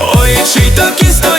Ой, чий то кісто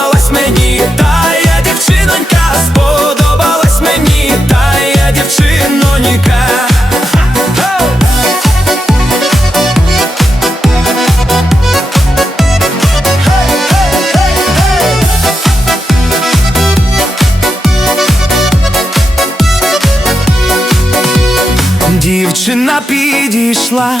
Дівчина підійшла,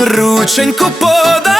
рученьку подала,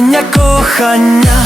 Кохання, кохання,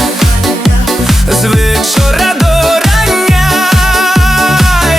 з вечора до рання,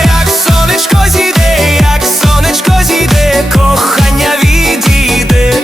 як сонечко зійде, як сонечко зійде, кохання відійде,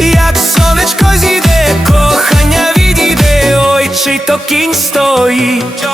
як сонечко зійде, кохання відійде, ой, чи то кінь стоїть,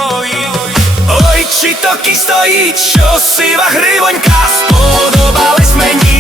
ой, чи то кінь стоїть, що сива гривонька? Сподобалась мені.